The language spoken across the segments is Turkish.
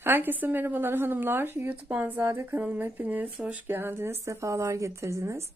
Herkese merhabalar hanımlar. YouTube Anzade kanalıma hepiniz hoş geldiniz. Sefalar getirdiniz.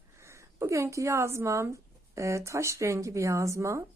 Bugünkü yazmam e, taş rengi bir yazma.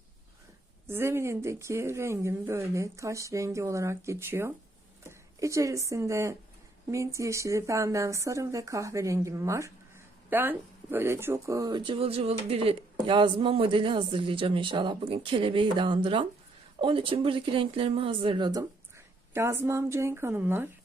Zeminindeki rengim böyle taş rengi olarak geçiyor. İçerisinde mint yeşili, pembem, sarım ve kahverengim var. Ben böyle çok e, cıvıl cıvıl bir yazma modeli hazırlayacağım inşallah. Bugün kelebeği de andıran. Onun için buradaki renklerimi hazırladım. Yazmam Cenk Hanımlar.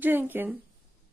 Cenk'in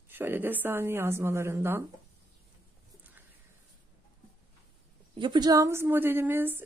şöyle desenli yazmalarından. Yapacağımız modelimiz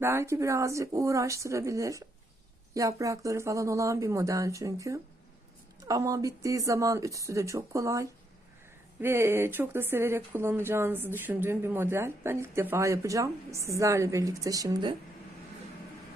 belki birazcık uğraştırabilir. Yaprakları falan olan bir model çünkü. Ama bittiği zaman ütüsü de çok kolay. Ve çok da severek kullanacağınızı düşündüğüm bir model. Ben ilk defa yapacağım sizlerle birlikte şimdi.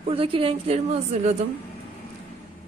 Buradaki renklerimi hazırladım.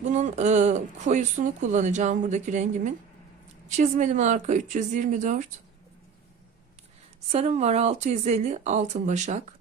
Bunun e, koyusunu kullanacağım buradaki rengimin. Çizmeli marka 324. Sarım var 650 altın başak.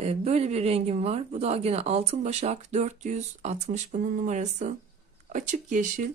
E, böyle bir rengim var. Bu da gene altın başak 460 bunun numarası. Açık yeşil.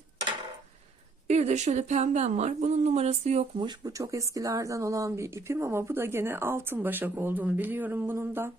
Bir de şöyle pembem var. Bunun numarası yokmuş. Bu çok eskilerden olan bir ipim ama bu da gene altın başak olduğunu biliyorum bunun da.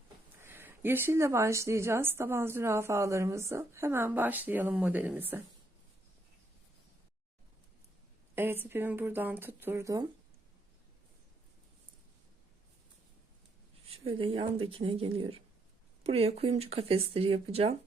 Yeşille başlayacağız taban zürafalarımızı. Hemen başlayalım modelimize. Evet ipimi buradan tutturdum. Şöyle yandakine geliyorum. Buraya kuyumcu kafesleri yapacağım.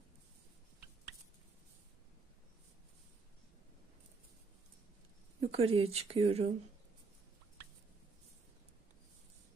Yukarıya çıkıyorum.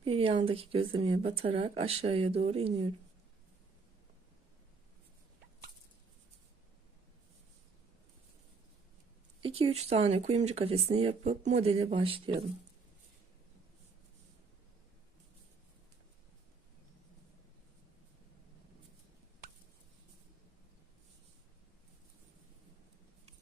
Bir yandaki gözlemeye batarak aşağıya doğru iniyorum. 2-3 tane kuyumcu kafesini yapıp modele başlayalım.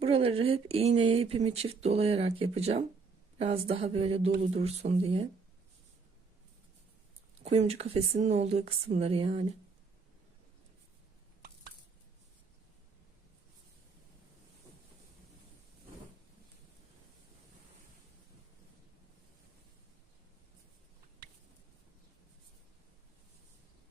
Buraları hep iğneye ipimi çift dolayarak yapacağım. Biraz daha böyle dolu dursun diye. Kuyumcu kafesinin olduğu kısımları yani.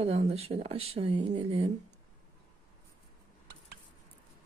Buradan da şöyle aşağıya inelim.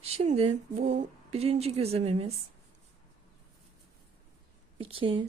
Şimdi bu birinci gözlememiz. 2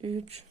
3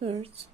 4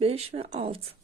5 ve 6.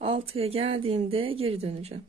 6'ya geldiğimde geri döneceğim.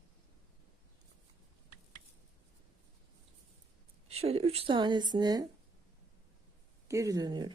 Şöyle 3 tanesine geri dönüyorum.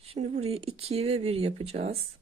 Şimdi burayı 2 ve 1 yapacağız.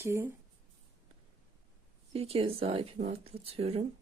2 bir kez daha ipimi atlatıyorum.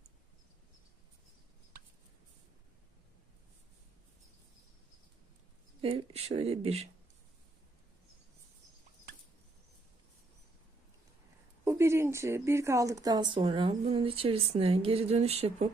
Ve şöyle bir. Bu birinci bir kaldıktan sonra bunun içerisine geri dönüş yapıp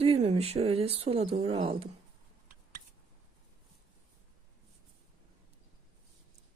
düğümümü şöyle sola doğru aldım.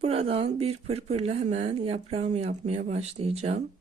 Buradan bir pırpırla hemen yaprağımı yapmaya başlayacağım.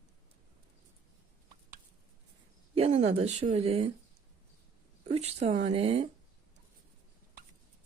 Yanına da şöyle 3 tane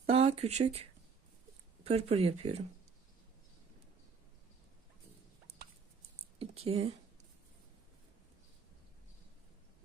daha küçük pırpır yapıyorum. 2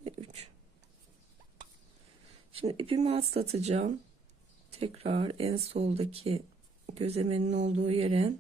ve 3 Şimdi ipimi atlatacağım. Tekrar en soldaki gözlemenin olduğu yere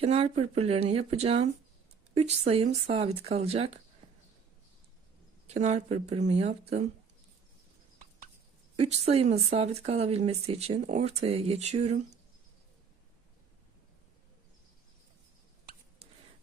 kenar pırpırlarını yapacağım. 3 sayım sabit kalacak. Kenar pırpırımı yaptım. 3 sayımın sabit kalabilmesi için ortaya geçiyorum.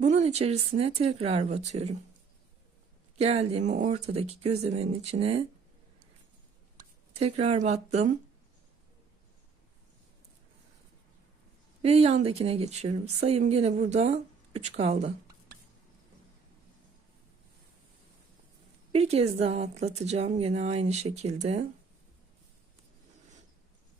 Bunun içerisine tekrar batıyorum. Geldiğimi ortadaki gözlemenin içine tekrar battım. Ve yandakine geçiyorum. Sayım gene burada 3 kaldı. Bir kez daha atlatacağım yine aynı şekilde.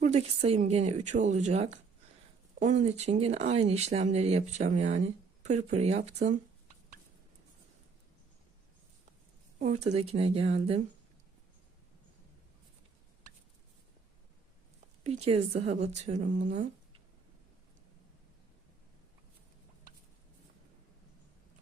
Buradaki sayım gene 3 olacak. Onun için yine aynı işlemleri yapacağım yani. Pır pır yaptım. Ortadakine geldim. Kez daha batıyorum buna.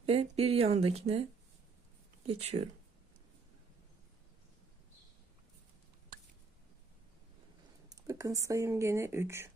Ve bir yandakine geçiyorum. Bakın sayım gene 3.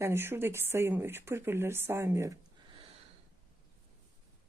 Yani şuradaki sayım 3. Pırpırları saymıyorum.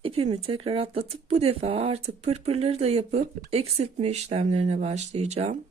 İpimi tekrar atlatıp bu defa artık pırpırları da yapıp eksiltme işlemlerine başlayacağım.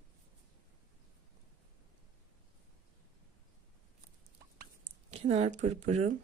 Kenar pırpırım.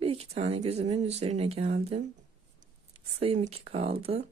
Ve iki tane gözümün üzerine geldim. Sayım 2 kaldı.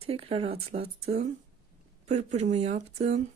Tekrar atlattım. Pırpırımı yaptım.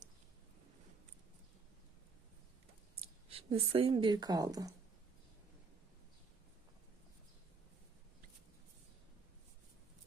Şimdi sayım 1 kaldı.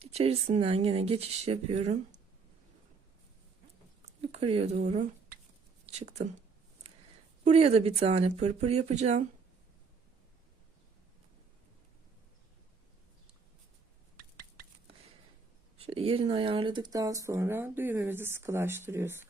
İçerisinden yine geçiş yapıyorum. Yukarıya doğru çıktım. Buraya da bir tane pırpır yapacağım. Şöyle yerini ayarladıktan sonra düğmemizi sıkılaştırıyoruz.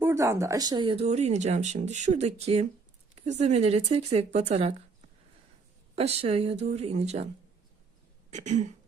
Buradan da aşağıya doğru ineceğim şimdi. Şuradaki gözlemelere tek tek batarak aşağıya doğru ineceğim.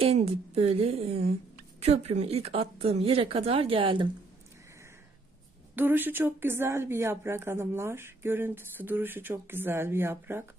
en dip böyle e, köprümü ilk attığım yere kadar geldim. Duruşu çok güzel bir yaprak hanımlar. Görüntüsü, duruşu çok güzel bir yaprak.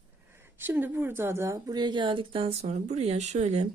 Şimdi burada da buraya geldikten sonra buraya şöyle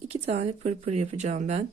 iki tane pırpır yapacağım ben.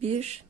Bir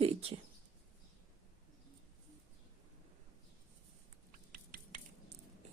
ve iki.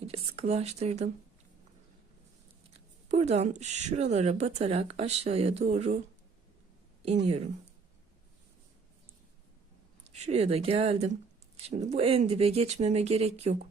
İyice sıkılaştırdım. Buradan şuralara batarak aşağıya doğru iniyorum. Şuraya da geldim. Şimdi bu en dibe geçmeme gerek yok.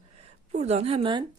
Buradan hemen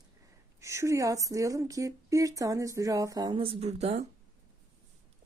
şuraya atlayalım ki bir tane zürafamız burada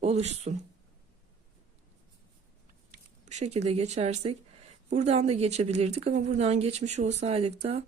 oluşsun. Bu şekilde geçersek buradan da geçebilirdik ama buradan geçmiş olsaydık da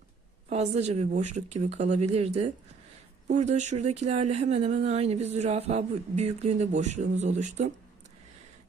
fazlaca bir boşluk gibi kalabilirdi. Burada şuradakilerle hemen hemen aynı bir zürafa büyüklüğünde boşluğumuz oluştu.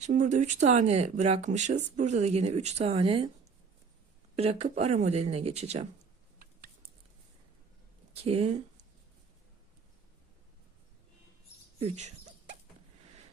Şimdi burada 3 tane bırakmışız. Burada da yine 3 tane bırakıp ara modeline geçeceğim. 2 3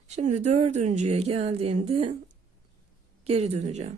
Şimdi dördüncüye geldiğimde geri döneceğim.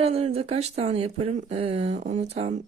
Aralarında kaç tane yaparım ee, onu tam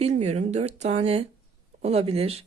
bilmiyorum. Dört tane olabilir.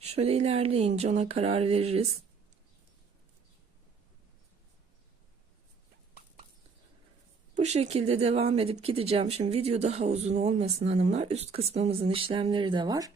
Şöyle ilerleyince ona karar veririz. Bu şekilde devam edip gideceğim. Şimdi video daha uzun olmasın hanımlar. Üst kısmımızın işlemleri de var.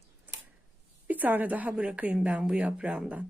Bir tane daha bırakayım ben bu yaprağımdan.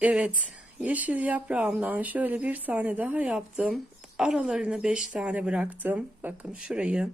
Evet, yeşil yaprağımdan şöyle bir tane daha yaptım. Aralarını 5 tane bıraktım. Bakın şurayı.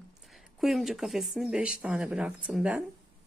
Kuyumcu kafesini 5 tane bıraktım ben.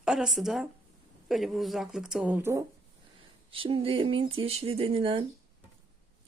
Arası da böyle bu uzaklıkta oldu. Şimdi mint yeşili denilen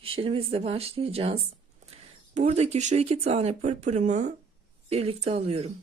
yeşilimizle başlayacağız. Buradaki şu iki tane pırpırımı birlikte alıyorum.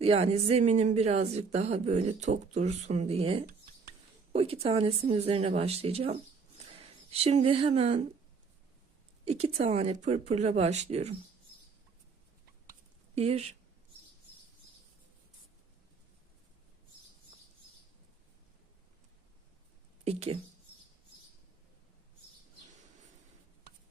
Yani zeminin birazcık daha böyle tok dursun diye. Bu iki tanesinin üzerine başlayacağım. Şimdi hemen iki tane pırpırla başlıyorum. Bir iki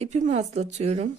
ipimi atlatıyorum.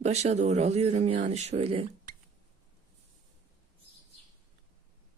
Başa doğru alıyorum yani şöyle.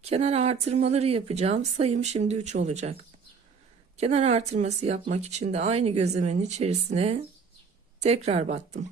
Kenar artırmaları yapacağım. Sayım şimdi 3 olacak. Kenar artırması yapmak için de aynı gözlemenin içerisine tekrar battım.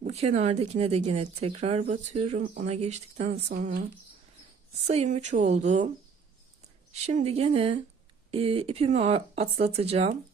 Bu kenardakine de yine tekrar batıyorum. Ona geçtikten sonra sayım 3 oldu. Şimdi gene e, ipimi atlatacağım.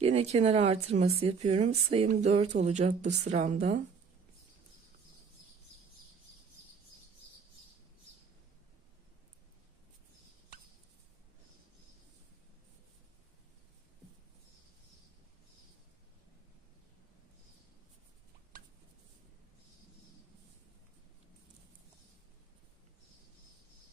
Yine kenar artırması yapıyorum. Sayım 4 olacak bu sıramda.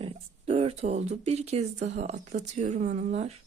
Evet 4 oldu. Bir kez daha atlatıyorum hanımlar.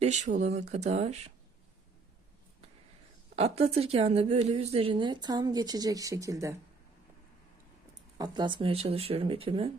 5 olana kadar. Atlatırken de böyle üzerine tam geçecek şekilde atlatmaya çalışıyorum ipimi.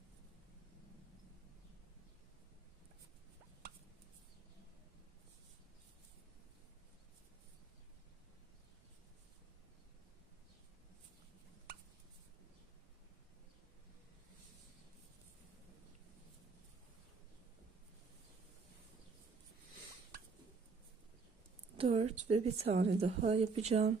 Dört ve bir tane daha yapacağım.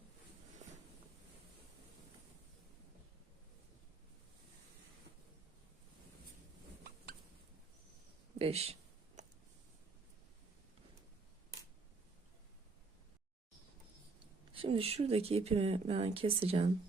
Beş. Şimdi şuradaki ipimi ben keseceğim.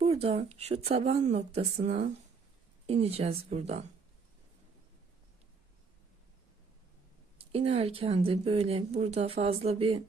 Burada şu taban noktasına ineceğiz buradan. İnerken de böyle burada fazla bir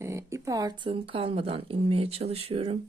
e, ip artığım kalmadan inmeye çalışıyorum.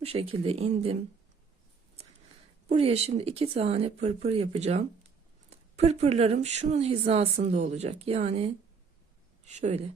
Bu şekilde indim. Buraya şimdi iki tane pırpır yapacağım. Pırpırlarım şunun hizasında olacak. Yani şöyle.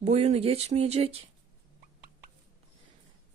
Boyunu geçmeyecek.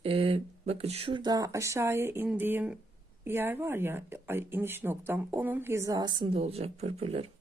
Ee, bakın şurada aşağıya indiğim yer var ya iniş noktam onun hizasında olacak pırpırlarım.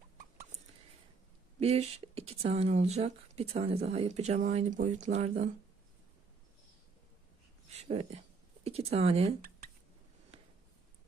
Bir iki tane olacak. Bir tane daha yapacağım aynı boyutlardan. Şöyle iki tane.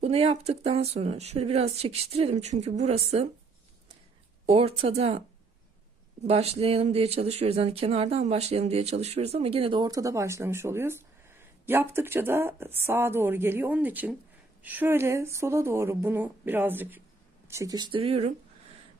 Bunu yaptıktan sonra şöyle biraz çekiştirelim çünkü burası ortada başlayalım diye çalışıyoruz. Hani kenardan başlayalım diye çalışıyoruz ama yine de ortada başlamış oluyoruz. Yaptıkça da sağa doğru geliyor. Onun için Şöyle sola doğru bunu birazcık çekiştiriyorum.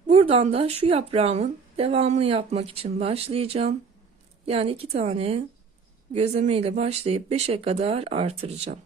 Buradan da şu yaprağımın devamını yapmak için başlayacağım. Yani iki tane gözleme ile başlayıp 5'e kadar artıracağım.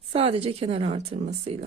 Sadece kenar artırmasıyla.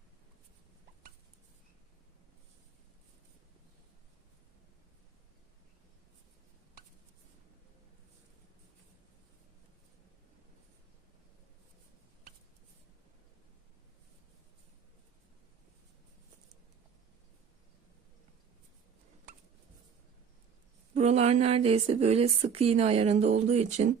Buralar neredeyse böyle sık iğne ayarında olduğu için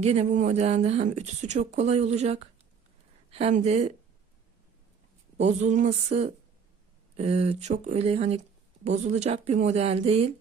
gene bu modelde hem ütüsü çok kolay olacak hem de bozulması e, çok öyle hani bozulacak bir model değil.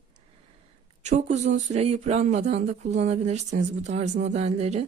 Çok uzun süre yıpranmadan da kullanabilirsiniz bu tarz modelleri.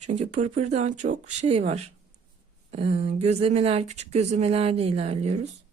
Çünkü pırpırdan çok şey var. Ee, gözlemeler, küçük gözlemelerle ilerliyoruz.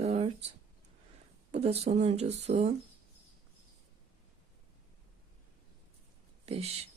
Dört. Bu da sonuncusu. Beş.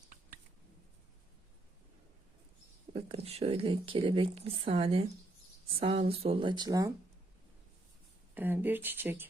Bakın şöyle kelebek misali sağlı sollu açılan e, bir çiçek.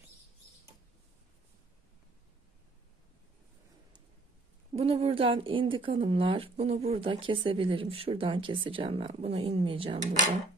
Bunu buradan indik hanımlar. Bunu burada kesebilirim. Şuradan keseceğim ben. Buna inmeyeceğim burada.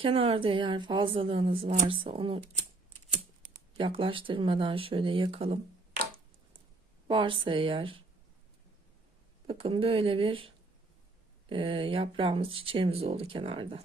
Kenarda eğer fazlalığınız varsa onu yaklaştırmadan şöyle yakalım. Varsa eğer bakın böyle bir e, yaprağımız çiçeğimiz oldu kenarda.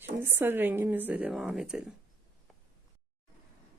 Şimdi sarı rengimizle devam edelim.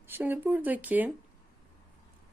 Şimdi buradaki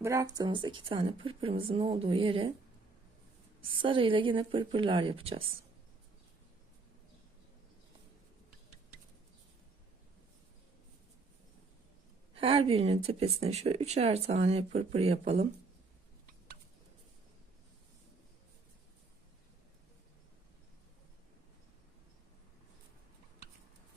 bıraktığımız iki tane pırpırımızın olduğu yere sarıyla yine pırpırlar yapacağız. Her birinin tepesine şöyle üçer tane pırpır yapalım.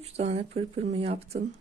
Üç tane pırpırımı yaptım.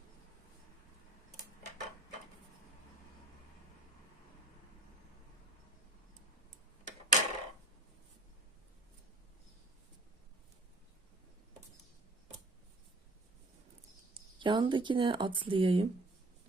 Yandakine atlayayım.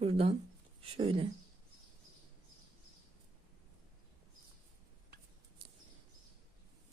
Buradan şöyle.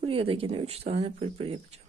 Buraya da yine üç tane pırpır yapacağım.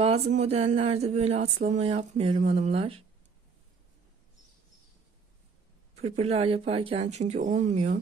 Bazı modellerde böyle atlama yapmıyorum hanımlar. Pırpırlar yaparken çünkü olmuyor.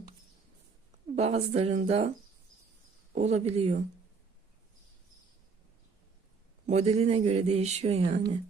Bazılarında olabiliyor. Modeline göre değişiyor yani.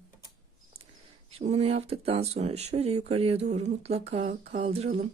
Şimdi bunu yaptıktan sonra şöyle yukarıya doğru mutlaka kaldıralım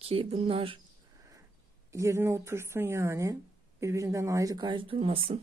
ki bunlar yerine otursun yani. Birbirinden ayrı ayrı durmasın.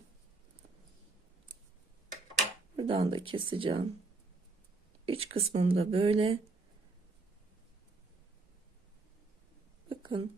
Buradan da keseceğim. İç kısmında böyle. Bakın.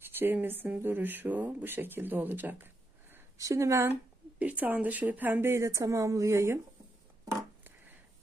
Çiçeğimizin duruşu bu şekilde olacak. Şimdi ben bir tane de şöyle pembe ile tamamlayayım.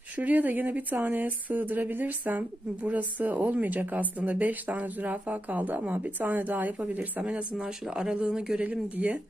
Şuraya da yine bir tane sığdırabilirsem burası olmayacak aslında 5 tane zürafa kaldı ama bir tane daha yapabilirsem en azından şöyle aralığını görelim diye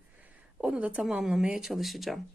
onu da tamamlamaya çalışacağım.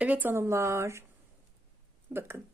Evet hanımlar. Bakın.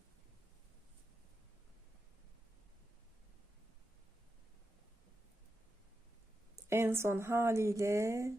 En son haliyle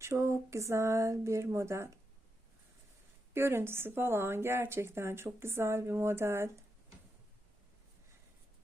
çok güzel bir model. Görüntüsü falan gerçekten çok güzel bir model.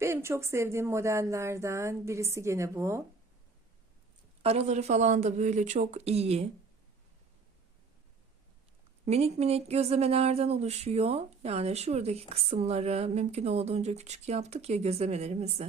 Benim çok sevdiğim modellerden birisi gene bu. Araları falan da böyle çok iyi. Minik minik gözlemelerden oluşuyor. Yani şuradaki kısımları mümkün olduğunca küçük yaptık ya gözlemelerimizi.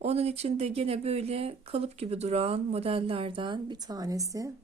Onun için de yine böyle kalıp gibi duran modellerden bir tanesi.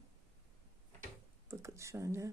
Bakın şöyle.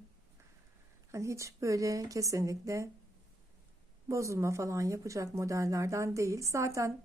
Hani hiç böyle kesinlikle bozulma falan yapacak modellerden değil. Zaten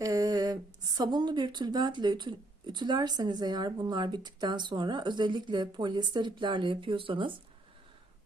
e, sabunlu bir tülbentle ütü, ütülerseniz eğer bunlar bittikten sonra özellikle polyester iplerle yapıyorsanız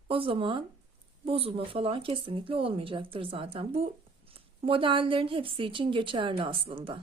o zaman bozulma falan kesinlikle olmayacaktır zaten. Bu modellerin hepsi için geçerli aslında.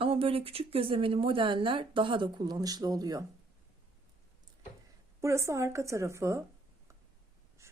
Ama böyle küçük gözlemeli modeller daha da kullanışlı oluyor. Burası arka tarafı.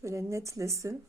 Şöyle netlesin.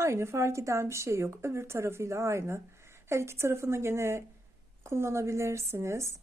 Aynı fark eden bir şey yok. Öbür tarafıyla aynı. Her iki tarafını gene kullanabilirsiniz.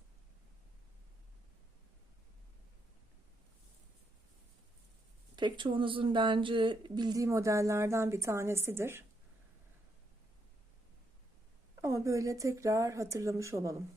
Pek çoğunuzun bence bildiği modellerden bir tanesidir. Ama böyle tekrar hatırlamış olalım.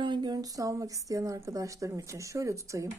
Ekran görüntüsü almak isteyen arkadaşlarım için şöyle tutayım.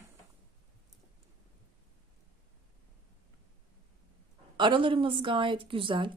Aralarımız gayet güzel.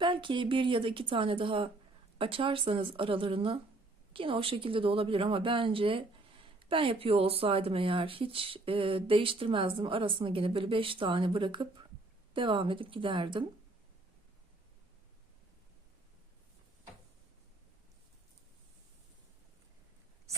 Belki bir ya da iki tane daha açarsanız aralarını yine o şekilde de olabilir ama bence ben yapıyor olsaydım eğer hiç e, değiştirmezdim. Arasına yine böyle 5 tane bırakıp devam edip giderdim.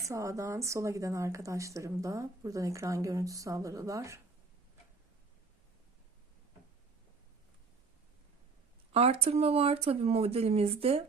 Sağdan sola giden arkadaşlarım da buradan ekran görüntüsü alırlar. Artırma var tabi modelimizde.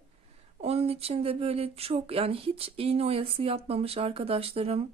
Onun için de böyle çok yani hiç iğne oyası yapmamış arkadaşlarım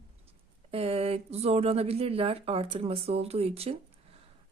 e, zorlanabilirler artırması olduğu için.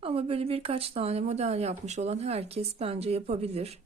Ama böyle birkaç tane model yapmış olan herkes bence yapabilir.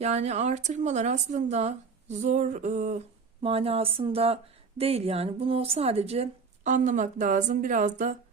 Yani artırmalar aslında zor e, manasında değil yani. Bunu sadece anlamak lazım. Biraz da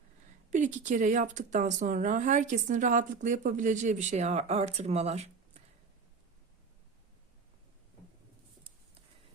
bir iki kere yaptıktan sonra herkesin rahatlıkla yapabileceği bir şey artırmalar.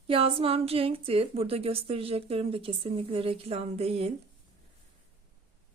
Yazmam Cenk'ti. Burada göstereceklerim de kesinlikle reklam değil.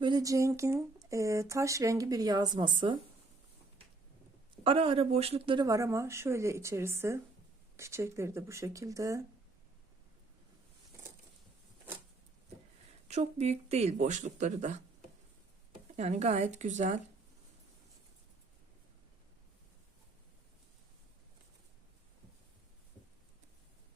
Böyle Cenk'in e, taş rengi bir yazması. Ara ara boşlukları var ama şöyle içerisi. Çiçekleri de bu şekilde. Çok büyük değil boşlukları da. Yani gayet güzel.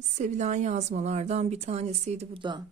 Sevilen yazmalardan bir tanesiydi bu da.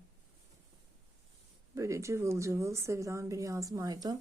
Böyle cıvıl cıvıl sevilen bir yazmaydı.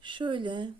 Şöyle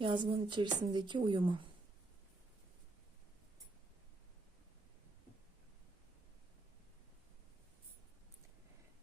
yazmanın içerisindeki uyumu.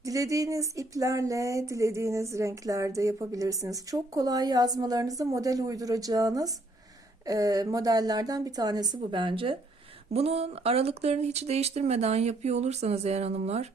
Dilediğiniz iplerle, dilediğiniz renklerde yapabilirsiniz. Çok kolay yazmalarınızı model uyduracağınız e, modellerden bir tanesi bu bence. Bunun aralıklarını hiç değiştirmeden yapıyor olursanız eğer hanımlar,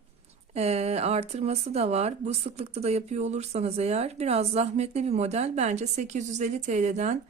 e, artırması da var. Bu sıklıkta da yapıyor olursanız eğer biraz zahmetli bir model bence 850 TL'den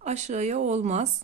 aşağıya olmaz.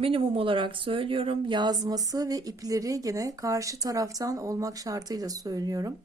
Minimum olarak söylüyorum. Yazması ve ipleri gene karşı taraftan olmak şartıyla söylüyorum.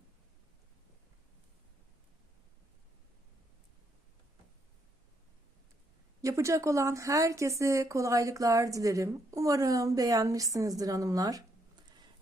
Yapacak olan herkese kolaylıklar dilerim. Umarım beğenmişsinizdir hanımlar.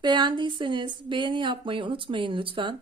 Beğendiyseniz beğeni yapmayı unutmayın lütfen.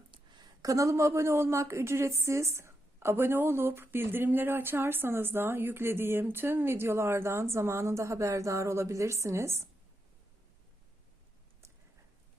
Kanalıma abone olmak ücretsiz. Abone olup bildirimleri açarsanız da yüklediğim tüm videolardan zamanında haberdar olabilirsiniz.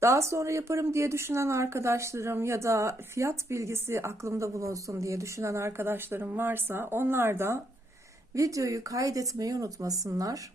Daha sonra yaparım diye düşünen arkadaşlarım ya da fiyat bilgisi aklımda bulunsun diye düşünen arkadaşlarım varsa onlar da videoyu kaydetmeyi unutmasınlar.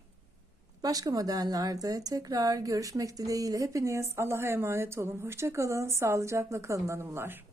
Başka modellerde tekrar görüşmek dileğiyle hepiniz Allah'a emanet olun. Hoşçakalın, sağlıcakla kalın hanımlar.